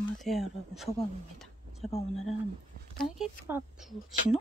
안녕하세요 여러분. 소감입니다. 제가 오늘은 딸기 프라푸치노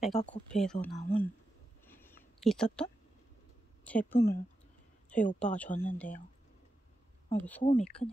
메가커피에서 나온 있었던 제품을 저희 오빠가 줬는데요. 어, 이거 소음이 크네.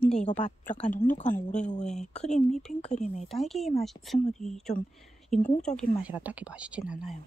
근데 이거 맛 약간 눅눅한 오레오에 크림 휘핑크림에 딸기 맛 스물이 좀 인공적인 맛이라 딱히 맛있진 않아요.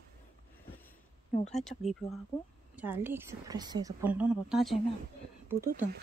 이거 살짝 리뷰하고 이제 알리익스프레스에서 본론으로 따지면 무드 등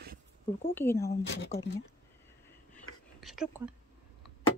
물고기 나오는 거 있거든요 수족관.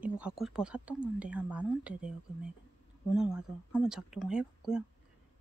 이거 갖고 싶어 샀던 건데 한 만원대 돼요 금액은. 오늘 와서 한번 작동을 해봤고요.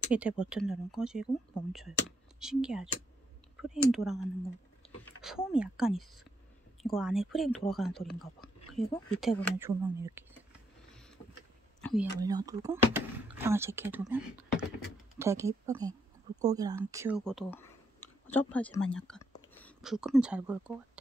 밑에 버튼 누르면 꺼지고 멈춰요. 신기하죠? 프레임 돌아가는 거. 소음이 약간 있어. 이거 안에 프레임 돌아가는 소리인가 봐. 그리고 밑에 보면 조명이 이렇게 있어. 위에 올려두고 장식해두면 되게 이쁘게 물고기랑 키우고도 허접하지만 약간 불 끄면 잘 보일 것 같아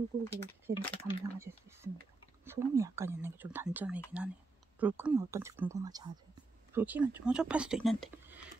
물고기를 이렇게 감상하실 수 있습니다. 소음이 약간 있는 게 좀 단점이긴 하네요. 불 끄면 어떤지 궁금하지 않으세요? 불 켜면 좀 허접할 수도 있는데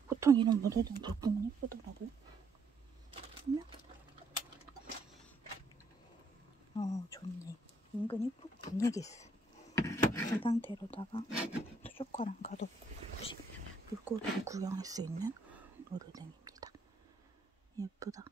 보통 이런 모델은 불 끄면 예쁘더라고요. 그러면 어 좋네. 은근 예쁘고 분위기 있어. 이 상태로다가 수족관안 가도 물고기를 구경할 수 있는 모델등입니다. 예쁘다.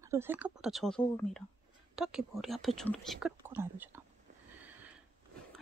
그래도 생각보다 저소음이라 딱히 머리 앞에 정도 시끄럽거나 이러진 않아.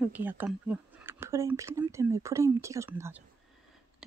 여기 약간 그 프레임 필름 때문에 프레임 티가 좀 나죠.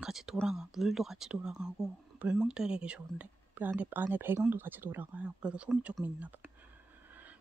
같이 돌아가. 물도 같이 돌아가고 물멍 때리기 좋은데 안에, 안에 배경도 같이 돌아가요. 그래서 소음이 조금 있나 봐.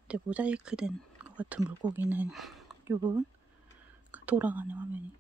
근데 모자이크 된 것 같은 물고기는 이 부분 돌아가는 화면이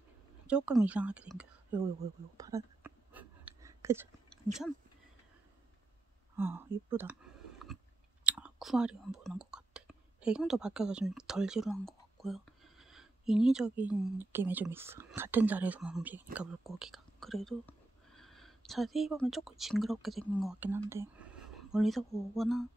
조금 이상하게 생겼어. 요거 요거 요거, 요거 파란 그죠? 괜찮아? 아 이쁘다. 아쿠아리움 보는 것 같아. 배경도 바뀌어서 좀 덜 지루한 것 같고요. 인위적인 느낌이 좀 있어. 같은 자리에서만 움직이니까 물고기가. 그래도 자세히 보면 조금 징그럽게 생긴 것 같긴 한데 멀리서 보거나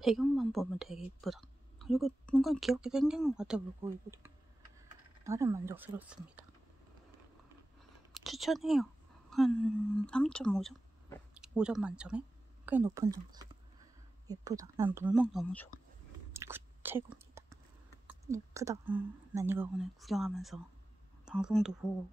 배경만 보면 되게 이쁘다. 그리고 뭔가 귀엽게 생긴 것 같아 물고기들이. 나름 만족스럽습니다. 추천해요. 한 3.5점? 5점 만점에 꽤 높은 점수. 예쁘다. 난 물멍 너무 좋아. good, 최고입니다. 예쁘다. 음, 난 이거 오늘 구경하면서 방송도 보고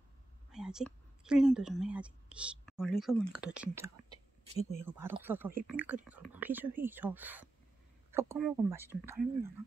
해야지. 힐링도 좀 해야지. 히. 멀리서 보니까 더 진짜 같아. 이거 이거 맛없어서 휘핑크림 피쉬휘 저었어. 섞어 먹은 맛이 좀 틀리려나?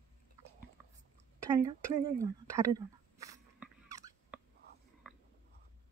틀려? 틀리려나? 다르려나?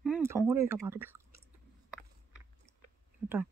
음, 덩어리가 맛없어. 일단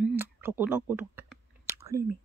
음, 더 꾸덕꾸덕해. 크림이.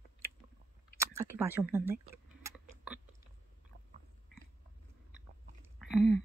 딱히 맛이 없는데? 음.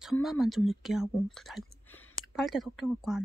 첫맛만 좀 느끼하고, 잘, 빨대 섞여갖고 안에.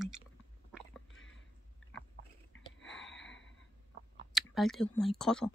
빨대 구멍이 커서.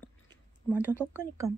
완전 섞으니까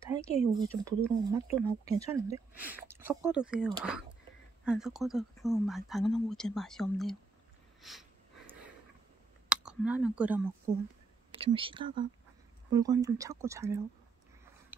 딸기 우유 좀 부드러운 맛도 나고 괜찮은데? 섞어 드세요. 안 섞어 서 맛, 당연한 거지 맛이 없네요. 컵라면 끓여 먹고 좀 쉬다가 물건 좀 찾고 자려고.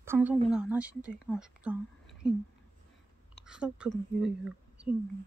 방송 오늘 안 하신대. 아쉽다. 힝. 스타트 유유. 힝.